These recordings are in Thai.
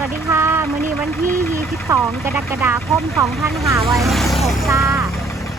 สวัสดีค่ะมื้อนี้วันที่ 22 กรกฎาคม 2566จ้า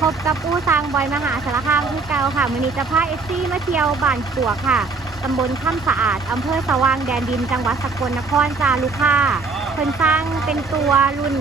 พบกับอู้ซางบอยมหาสารคามคือเก่าค่ะมื้อนี้จะพาเอฟซีมาเที่ยวบ้านปัวกค่ะตำบลข้ามสะอาดอำเภอสว่างแดนดินจังหวัดสกลนครจ้าลูกค้าเพิ่นสร้างเป็นตัวรุ่น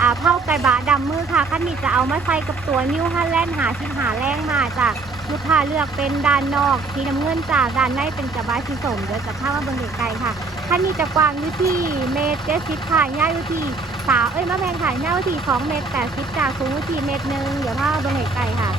อ่าเผาไก่บะดำมือค่ะคันนี้จะเอามาใส่กับตัวนิวฮันแลนด์หาชิมหาแรงมาจ้ะ ลูกค้าเลือกเป็นด้านนอกสีน้ำเงินจ้าด้านในเป็นกระบะสีส้มเดี๋ยวจะพามาเบิ่งไกลๆค่ะคันนี้จะกว้างอยู่ที่เมตรเจ็ดสิบค่ะยาวอยู่ที่สาวเอ้ยมะแพงค่ะยาวอยู่ที่สองเมตรแปดสิบจากสูงอยู่ที่เมตรหนึ่งเดี๋ยวพามาเบิ่งไกลๆค่ะ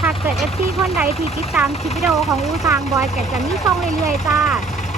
ถ้าเกิดเอฟซีคนใดที่ติดตามคลิปวิดีโอของอูซางบอยก็จะมีช่องเรื่อยๆจ้า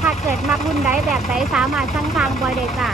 ถ้าเกิดมารุ่นใดแบบใดสามารถสั่งทางบอยได้จ้า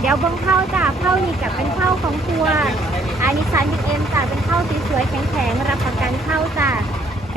เดี๋ยวเบิ้งเข้าจ้าเข้านี่กับเป็นเข้าของตัวอานิสันบิ๊กเอ็มจ้าเป็นเข้าสวยๆแข็งๆรับประกันเข้าจ้า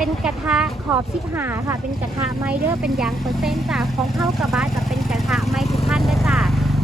เป็นกระทะขอบชิบหาค่ะ เป็นกระทะไมเดอร์เป็นยางเปอร์เซ็นต์จ้าของเข้ากระบะจะเป็นกระทะไม้ทุกท่านนะจ้า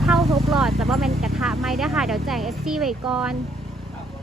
เข้าหกหลอดจะว่าเป็นกระทะไม้ได้อค่ะเดี๋ยวแจ้งเอฟซีไว้ก่อน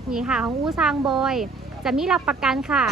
นี่ค่ะของอูซางบอยจะมีรับประกันค่ะ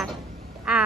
อ่า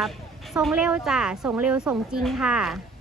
ส่งเร็วจ้ะส่งเร็วส่งจริงค่ะ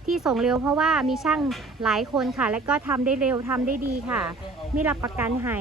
ที่ส่งเร็วเพราะว่ามีช่างหลายคนค่ะ และก็ทำได้เร็วทำได้ดีค่ะ มีรับประกันให้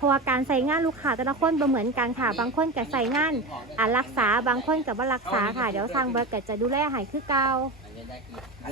เพราะว่าการใส่งานลูกค้าแต่ละคนบ่เหมือนกันค่ะ บางคนก็ใส่งานอ่ารักษา บางคนกับว่ารักษาค่ะ เดี๋ยวทางบริษัทจะดูแลให้คือเก่า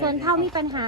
ส่วนเท่ามีปัญหา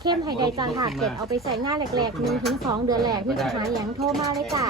เข้มให้ใดจังค่ะเก็บเอาไปใส่งานแรกๆหนึ่งถึงสองเดือนแรกมีปัญหาอย่างโทรมาเลยจ้ะ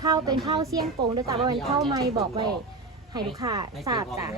เท่าเป็นเท่าเสี่ยงโปงด้วยจ้ะว่าเป็นเท่าไม่บอกไว้ให้ลูกค้าทราบจ้ะ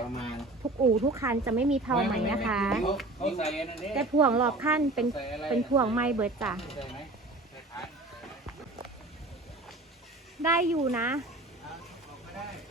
ทุกอู่ทุกคันจะไม่มีเท่าไหมนะคะเขาใส่อันนี้แต่พ่วงรอบขั้นเป็นเป็นพ่วงไม่เบิดจ้ะ ใส่ ไหมได้อยู่นะ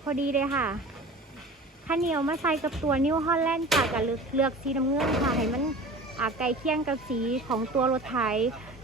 พอดีเลยค่ะข้าวเหนียวมาใส่กับตัวนิวฮอลแลนด์จ้ะกับเลือกเลือกสีน้ำเงินค่ะ ให้มันอาไก่เคียงกับสีของตัวรถไถ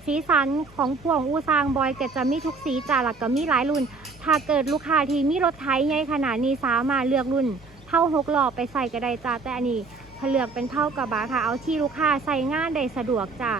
สีสันของพ่วงอูซางบอยก็จะมีทุกสีจ้ะแล้วก็มีหลายรุ่น ถ้าเกิดลูกค้าที่มีรถไถใหญ่ขนาดนี้สามารถเลือกรุ่นเท่าหกล้อไปใส่ก็ได้จ้ะแต่อันนี้ถ้าเลือกเป็นเท่ากระบะค่ะ เอาที่ลูกค้าใส่งานได้สะดวกจ้ะ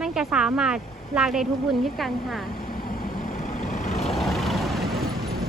มันก็สามารถลากได้ทุกรุ่นที่กันค่ะ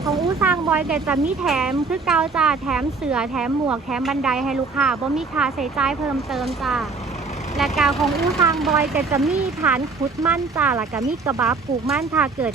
ของอู้ซาง บอยก็จะมีแถมคือเกาจ้าแถมเสือแถมหมวกแถมบันไดให้ลูกค้าบ่มีค่าใส่จ่ายเพิ่มเติมจ้าและกาวของอู้ซางบอยก็จะมีฐานขุดมั่นจ้าแล้วก็มีกระบะปลูกมั่นถ้าเกิด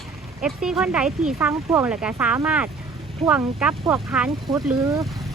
FC คนใดที่สร้างพ่วงแล้วก็สามารถพ่วงกับพวกฐานขุดหรือ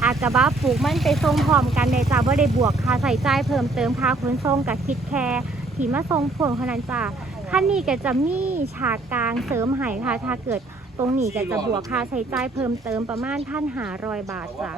อาจกระบะปลูกมั่นไปส่งพร้อมกันได้จ้าบ่ได้บวกค่าใส่จ่ายเพิ่มเติมค่าขนส่งกับคิดแค่ที่มาส่งพ่วงเท่านั้นจ้าคันนี้ก็จะมีฉากกลางเสริมให้ค่ะถ้าเกิด ตรงนี้ก็จะบวกค่าใช้จ่ายเพิ่มเติมประมาณพันหารอยบาทจ้ะ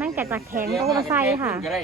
นั่นก็จะแข็งโตไซค่ะก็ได้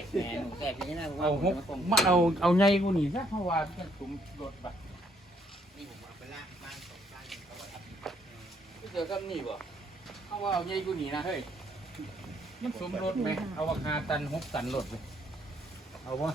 เอาหกมาเอาเอาใหญ่กูนี่ซะเพราะว่าจะถุมรถบัตรเดี๋ยวซ้ำนี่บ่เขาว่าเอาใหญ่กูนี่นะเฮ้ยมันสมรถไหมเอาว่าห้าตันหกตันรถเลยเอาวะ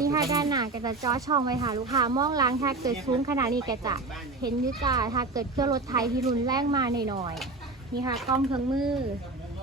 นี่ค่ะด้านหน้าก็จะจ่อช่องไว้ค่ะลูกค้ามองหล้างถ้าเกิดสูงขนาดนี้ก็จะเห็นอยุจ้าถ้าเกิดเครื่องรถไทยที่รุนแรงมาหน่อยๆนี่ค่ะกล้องเครื่องมือ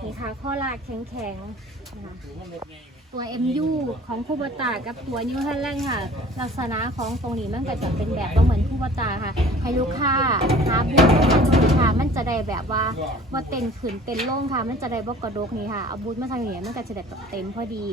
นี่ค่ะข้อลากแข็งๆนะคะตัว MU ของคูบตากับตัวนิวฮันแลนด์ค่ะ ลักษณะของตรงนี้มันก็จะเป็นแบบว่าเหมือนคูบตาค่ะ ให้ลูกค้าหาบูธมาทางนี้ค่ะ มันจะได้แบบว่าว่าเต็นขึ้นเต็นลงค่ะ มันจะได้บกระดกนี่ค่ะ เอาบูธมาทางนี้มันก็จะได้เต็มพอดี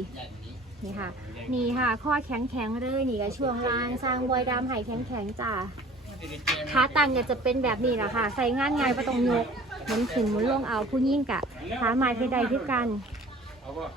นี่ค่ะ นี่ค่ะข้อแข็งแข็งๆเลยนี่ก็ช่วงล่างสร้างบอยดำไห่แข็งแข็งๆจ้าขาตังก็จะเป็นแบบนี้แหละค่ะ ใส่งานง่ายประตรงยกหมุนขึ้นหมุนลงเอาผู้ยิ่งกะขาไม้ไปใดที่กันเอาวะ